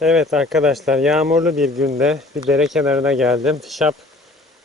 Evet arkadaşlar yağmurlu bir günde bir dere kenarına geldim. Fişap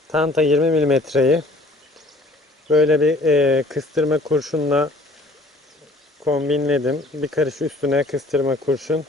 Tanta 20 milimetreyi böyle bir e, kıstırma kurşunla kombinledim. Bir karış üstüne kıstırma kurşun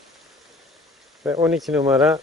ve 12 numara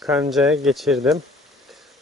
kancaya geçirdim.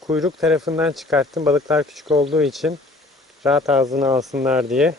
Kuyruk tarafından çıkarttım. Balıklar küçük olduğu için rahat ağzına alsınlar diye.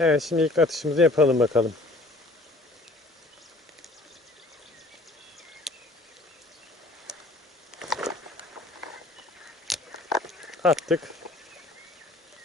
Evet şimdi ilk atışımızı yapalım bakalım. Attık.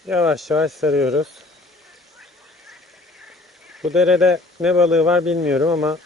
Yavaş yavaş sarıyoruz. Bu derede ne balığı var bilmiyorum ama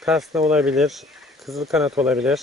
kasna olabilir, kızıl kanat olabilir.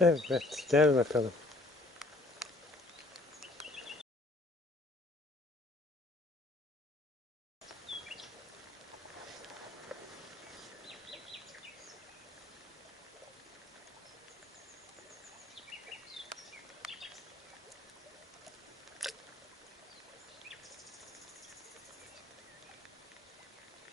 Evet, gel bakalım.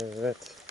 Evet.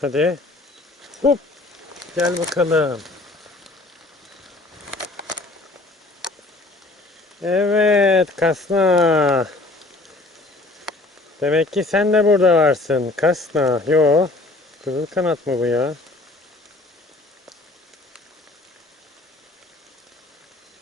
Hadi. Hop. Gel bakalım. Evet Kasna. Demek ki sen de burada varsın. Kasna. Yo. Kızıl kanat mı bu ya?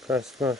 Kasna.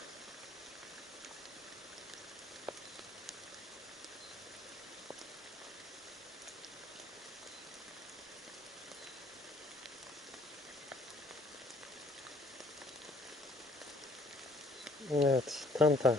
Evet. Tanta.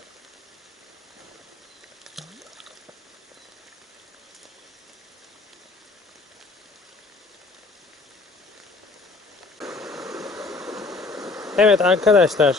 Evet arkadaşlar.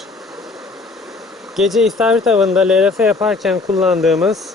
Gece istavrit avında LRF yaparken kullandığımız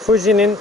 Fuji'nin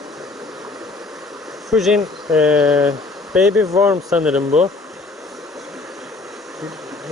Fujin eee, Baby Worm sanırım bu.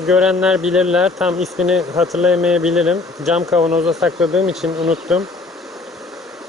Görenler bilirler. Tam ismini hatırlayamayabilirim. Cam kavanoza sakladığım için unuttum.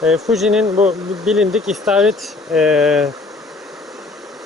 Eee, Fuji'nin bu bilindik istavrit eee,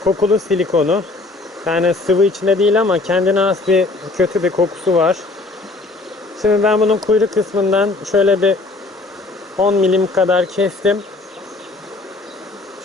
kokulu silikonu. Yani sıvı içinde değil ama kendine has bir kötü bir kokusu var. Şimdi ben bunun kuyruk kısmından şöyle bir 10 milim kadar kestim.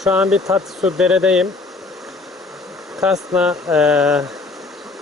Şu an bir tatlı deredeyim. Kasna, eee,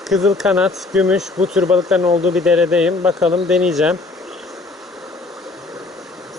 kızıl kanat, gümüş bu tür balıkların olduğu bir deredeyim. Bakalım deneyeceğim.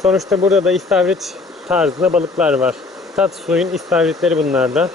Sonuçta burada da istavrit tarzında balıklar var. Tat suyun istavritleri bunlar da.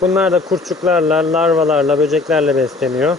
Bunlar da kurçuklarla, larvalarla, böceklerle besleniyor.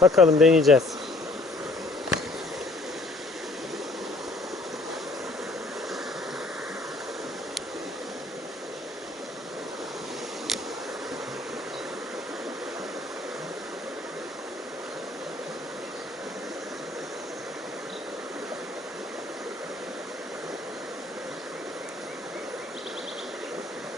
Bakalım deneyeceğiz.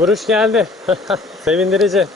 Vuruş geldi. Sevindirici.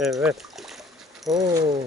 Evet. Oo.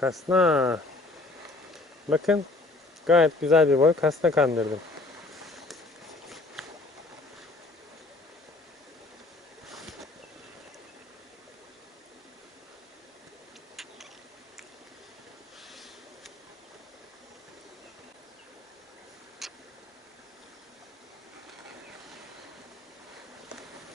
Kasna. Bakın. Gayet güzel bir boy. Kasna kandırdım.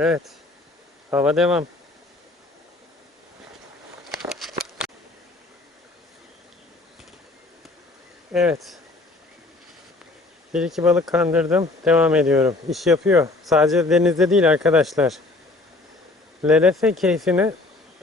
Evet. Hava devam. Evet. Bir iki balık kandırdım. Devam ediyorum. İş yapıyor. Sadece denizde değil arkadaşlar. LRF keyfini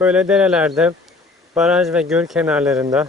böyle derelerde, baraj ve göl kenarlarında,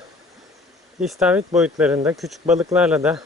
istavrit boyutlarında küçük balıklarla da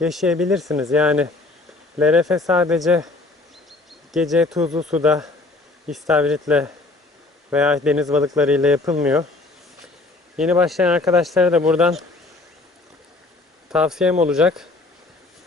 yaşayabilirsiniz. Yani LRF sadece Gece tuzlu suda istavritle veya deniz balıklarıyla yapılmıyor. Yeni başlayan arkadaşlara da buradan tavsiyem olacak.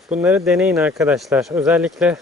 Bunları deneyin arkadaşlar. Özellikle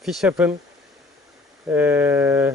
Fish Up'ın eee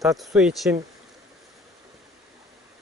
tatlı su için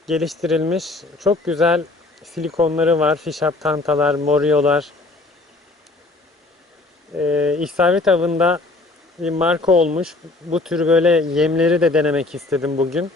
geliştirilmiş çok güzel silikonları var. Fish Up tantalar, moriolar. Eee istavrit avında bir marka olmuş. Bu tür böyle yemleri de denemek istedim bugün.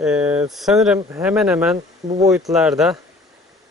Ee, sanırım hemen hemen bu boyutlarda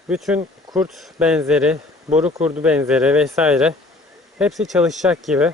bütün kurt benzeri, boru kurdu benzeri vesaire hepsi çalışacak gibi.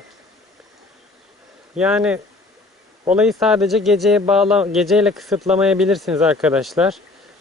Yani olayı sadece geceye bağla, geceyle kısıtlamayabilirsiniz arkadaşlar.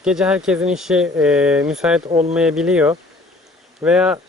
Gece herkesin işi e, müsait olmayabiliyor. Veya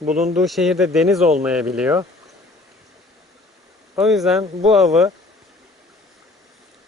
bulunduğu şehirde deniz olmayabiliyor. O yüzden bu avı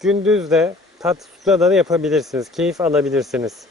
gündüz de tatlı suda da yapabilirsiniz. Keyif alabilirsiniz.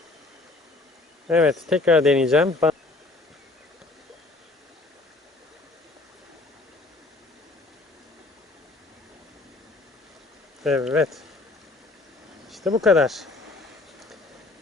Evet tekrar deneyeceğim. Evet. İşte bu kadar.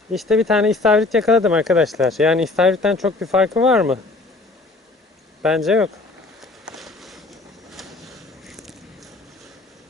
İşte bir tane istavrit yakaladım arkadaşlar. Yani istavritten çok bir farkı var mı? Bence yok.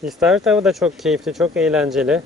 İstavrit avı da çok keyifli, çok eğlenceli.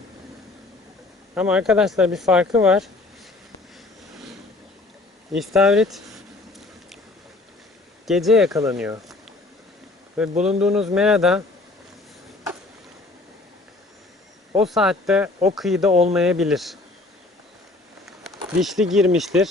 Ama arkadaşlar bir farkı var. İstavrit gece yakalanıyor. Ve bulunduğunuz merada o saatte o kıyıda olmayabilir. Dişli girmiştir.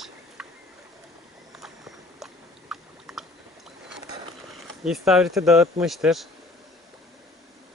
İstavriti dağıtmıştır.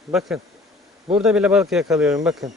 Bakın. Burada bile balık yakalıyorum bakın.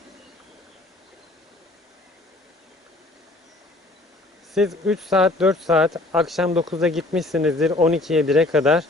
Siz 3 saat 4 saat akşam 9'da gitmişsinizdir 12'ye 1'e kadar.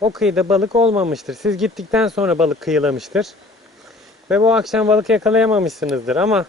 O kıyıda balık olmamıştır. Siz gittikten sonra balık kıyılamıştır. Ve bu akşam balık yakalayamamışsınızdır ama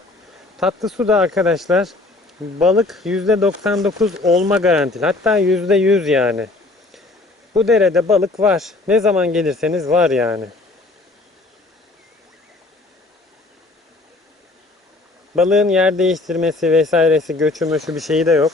tatlı suda arkadaşlar balık %99 olma garantili. Hatta %100 yani. Bu derede balık var. Ne zaman gelirseniz var yani. Balığın yer değiştirmesi vesairesi göçü şu bir şeyi de yok.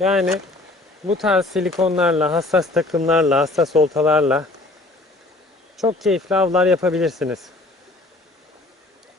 Yani bu tarz silikonlarla, hassas takımlarla, hassas oltalarla çok keyifli avlar yapabilirsiniz.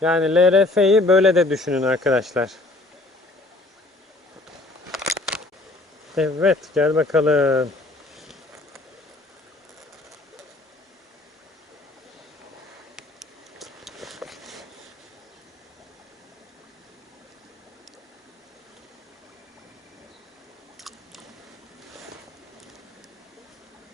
Yani LRF'yi böyle de düşünün arkadaşlar. Evet gel bakalım.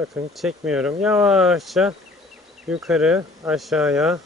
Bakın çekmiyorum. Yavaşça yukarı aşağıya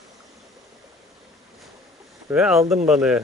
ve aldım balığı.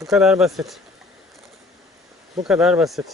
Bu kadar basit. Bu kadar basit.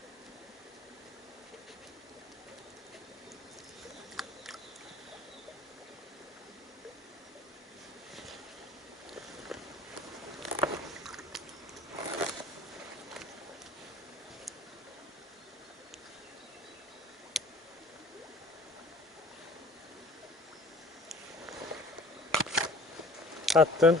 Attım.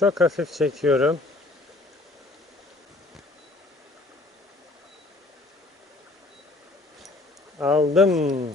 Çok hafif çekiyorum. Aldım.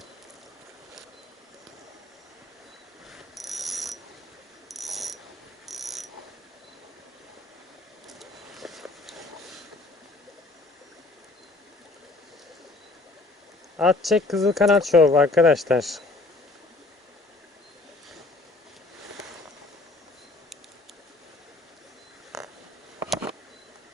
At çek kızıl kanat şov arkadaşlar.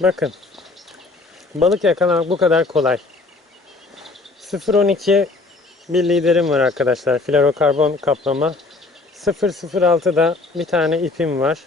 Bakın. Balık yakalamak bu kadar kolay. 0.12 bir liderim var arkadaşlar. Fluorokarbon kaplama. 0.06'da bir tane ipim var.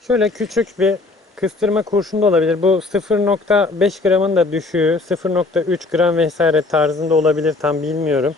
Şöyle küçük bir kıstırma kurşun da olabilir. Bu 0.5 gramın da düşüğü, 0.3 gram vesaire tarzında olabilir tam bilmiyorum.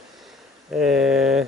Ee,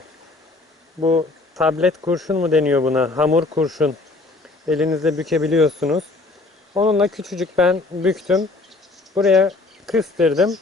bu tablet kurşun mu deniyor buna? Hamur kurşun. Elinizde bükebiliyorsunuz. Onunla küçücük ben büktüm. Buraya kıstırdım.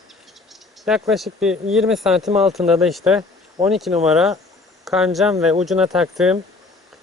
Yaklaşık bir 20 santim altında da işte 12 numara kancam ve ucuna taktığım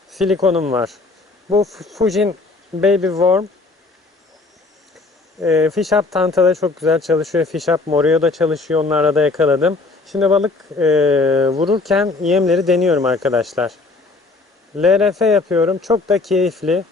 silikonum var. Bu Fujin Baby Worm e, Fish Up Tanta'da çok güzel çalışıyor. Fish Up Morio da çalışıyor. Onlarla da yakaladım. Şimdi balık e, vururken yemleri deniyorum arkadaşlar. LRF yapıyorum. Çok da keyifli.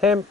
Hem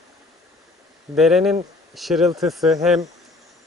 derenin şırıltısı hem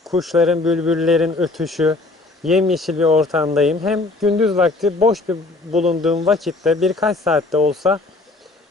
kuşların, bülbüllerin ötüşü, yemyeşil bir ortamdayım. Hem gündüz vakti boş bir bulunduğum vakitte birkaç saatte olsa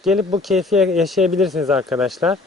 gelip bu keyfi yaşayabilirsiniz arkadaşlar.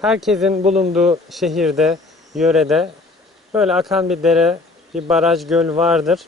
Herkesin bulunduğu şehirde, yörede böyle akan bir dere, bir baraj, göl vardır.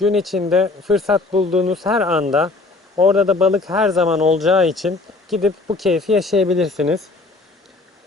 Gün içinde fırsat bulduğunuz her anda orada da balık her zaman olacağı için gidip bu keyfi yaşayabilirsiniz.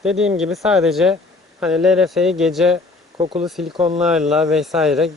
Dediğim gibi sadece hani LRF'yi gece kokulu silikonlarla vesaire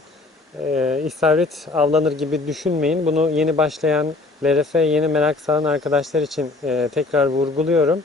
e, istavrit avlanır gibi düşünmeyin. Bunu yeni başlayan LRF yeni merak salan arkadaşlar için e, tekrar vurguluyorum.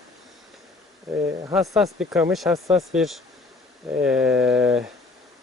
E, hassas bir kamış, hassas bir e,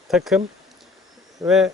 takım ve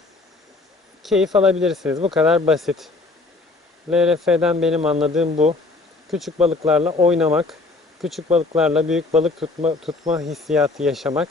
keyif alabilirsiniz. Bu kadar basit. LRF'den benim anladığım bu. Küçük balıklarla oynamak, küçük balıklarla büyük balık tutma, tutma hissiyatı yaşamak.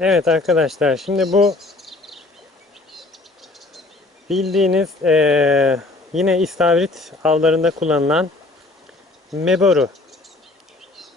Evet arkadaşlar şimdi bu bildiğiniz eee, yine istavrit avlarında kullanılan meboru.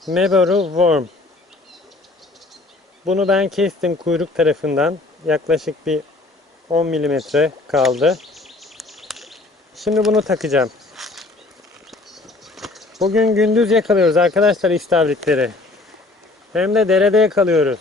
Meboru worm. Bunu ben kestim kuyruk tarafından. Yaklaşık bir 10 milimetre kaldı. Şimdi bunu takacağım. Bugün gündüz yakalıyoruz arkadaşlar istavritleri. Hem de derede yakalıyoruz.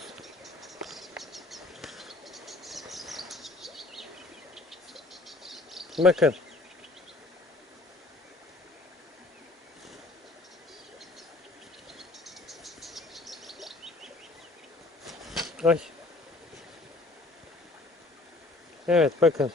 Bakın. Ay. Evet bakın.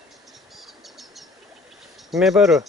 Mebaru.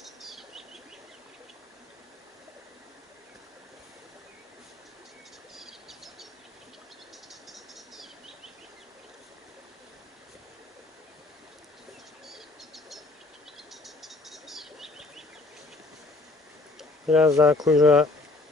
Biraz daha kuyruğa,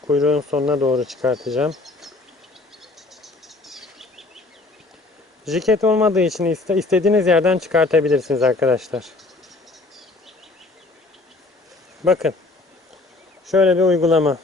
kuyruğun sonuna doğru çıkartacağım. Jiket olmadığı için iste- istediğiniz yerden çıkartabilirsiniz arkadaşlar. Bakın. Şöyle bir uygulama.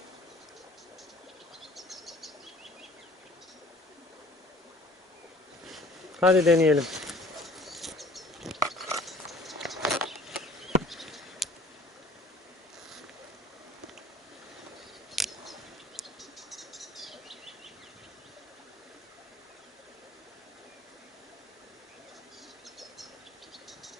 Hadi deneyelim.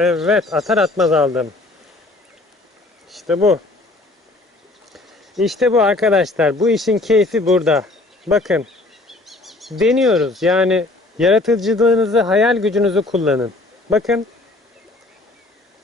Evet, atar atmaz aldım. İşte bu. İşte bu arkadaşlar. Bu işin keyfi burada. Bakın. Deniyoruz. Yani yaratıcılığınızı, hayal gücünüzü kullanın. Bakın.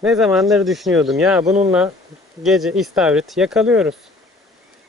Ne zamandır düşünüyordum. Ya bununla gece istavrit yakalıyoruz.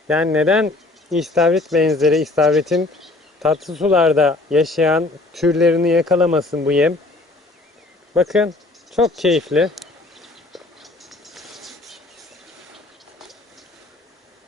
Yani neden istavrit benzeri istavritin tatlı sularda yaşayan türlerini yakalamasın bu yem? Bakın çok keyifli.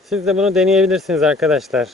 Siz de bunu deneyebilirsiniz arkadaşlar.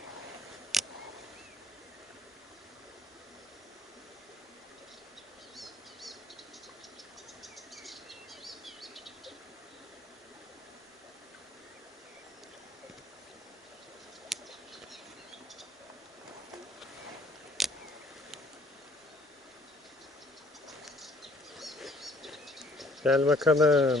Gel bakalım.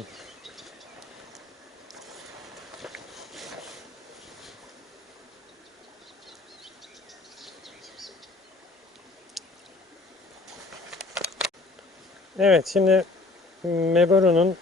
Evet şimdi Mebaru'nun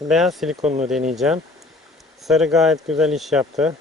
beyaz silikonunu deneyeceğim. Sarı gayet güzel iş yaptı.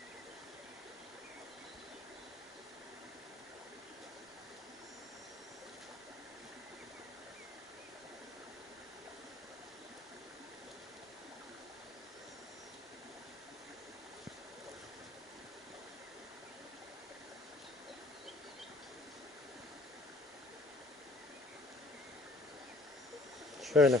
Şöyle.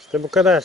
İşte bu kadar.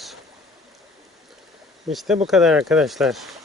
İşte bu kadar arkadaşlar.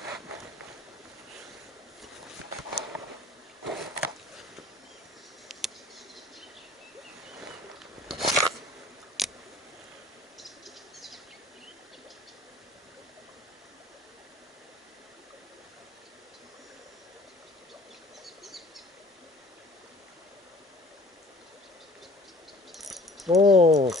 Oo.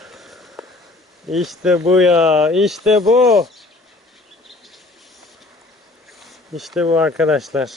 işte bu ya. işte bu. İşte bu arkadaşlar.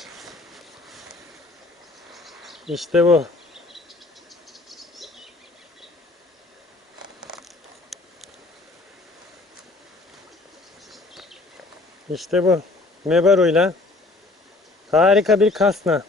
İşte bu. İşte bu. Mebaru'yla harika bir kasna.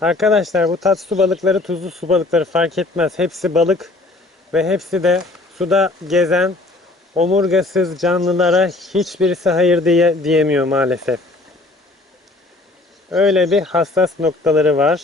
Arkadaşlar bu tatlı su balıkları tuzlu su balıkları fark etmez. Hepsi balık ve hepsi de suda gezen omurgasız canlılara hiçbirisi hayır diye diyemiyor maalesef. Öyle bir hassas noktaları var.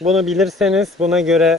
Bunu bilirseniz buna göre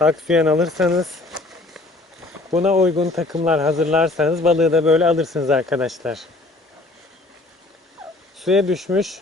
aksiyon alırsanız buna uygun takımlar hazırlarsanız balığı da böyle alırsınız arkadaşlar. Suya düşmüş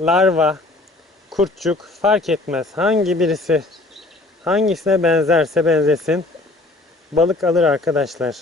larva, kurtçuk fark etmez. Hangi birisi hangisine benzerse benzesin balık alır arkadaşlar.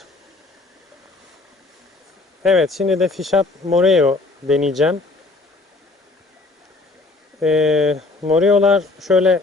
Evet şimdi de Fish Up Moreo deneyeceğim. Ee, Moreo'lar şöyle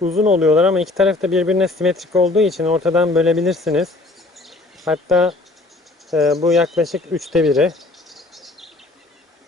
uzun oluyorlar ama iki taraf da birbirine simetrik olduğu için ortadan bölebilirsiniz. Hatta e, bu yaklaşık üçte biri.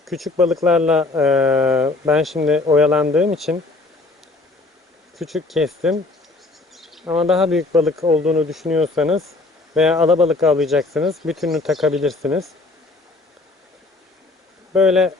Küçük balıklarla e, ben şimdi oyalandığım için küçük kestim. Ama daha büyük balık olduğunu düşünüyorsanız veya alabalık avlayacaksınız bütününü takabilirsiniz. Böyle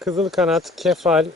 kızıl kanat, kefal,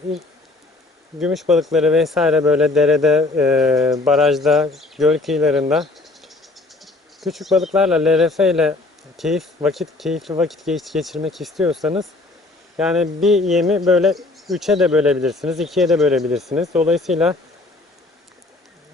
gümüş balıkları vesaire böyle derede, e, barajda, göl kıyılarında küçük balıklarla LRF ile keyif vakit keyifli vakit geç- geçirmek istiyorsanız yani bir yemi böyle üçe de bölebilirsiniz, ikiye de bölebilirsiniz. Dolayısıyla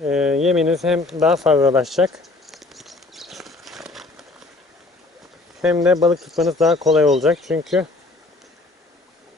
e, yeminiz hem daha fazlalaşacak hem de balık tutmanız daha kolay olacak. Çünkü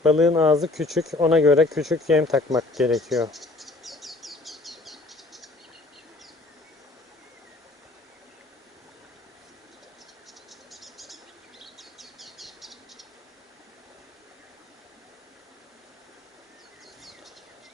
balığın ağzı küçük. Ona göre küçük yem takmak gerekiyor.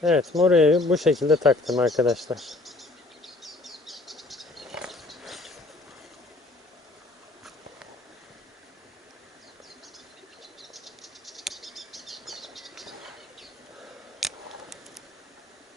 Evet, moreyi bu şekilde taktım arkadaşlar.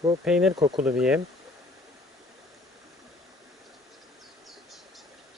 Bu peynir kokulu bir yem.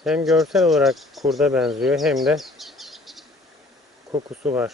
Hem görsel olarak kurda benziyor hem de kokusu var.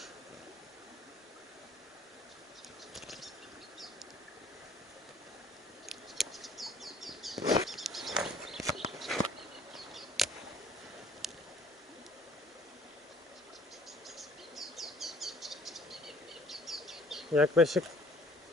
Yaklaşık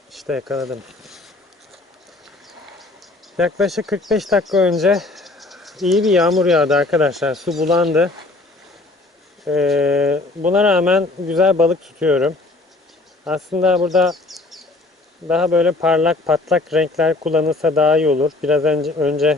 işte yakaladım. Yaklaşık 45 dakika önce iyi bir yağmur yağdı arkadaşlar. Su bulandı. Ee, buna rağmen güzel balık tutuyorum. Aslında burada daha böyle parlak patlak renkler kullanılsa daha iyi olur. Biraz önce, önce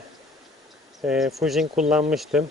e, Fujin kullanmıştım.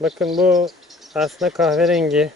Bakın bu aslında kahverengi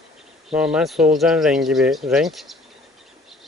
normal solucan rengi bir renk.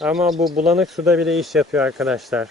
Ama bu bulanık suda bile iş yapıyor arkadaşlar.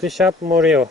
Fish Up Moreo.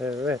Evet. Evet,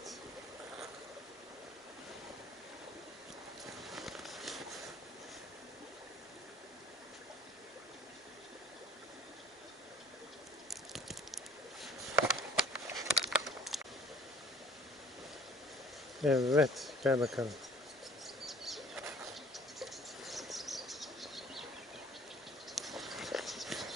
gel bakalım.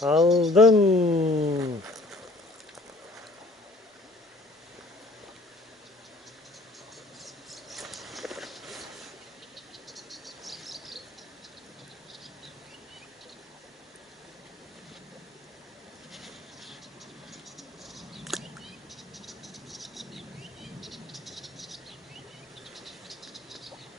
Aldım.